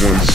Once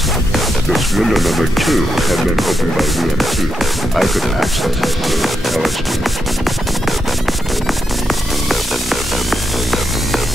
this window number two had been opened by DMT, I could access the LSD.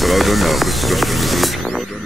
But I don't know, this is just an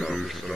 illusion.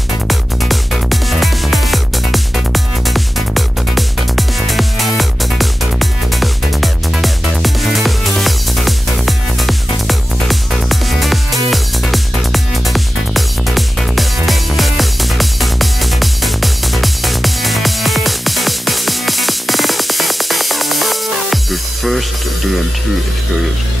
First DMT experience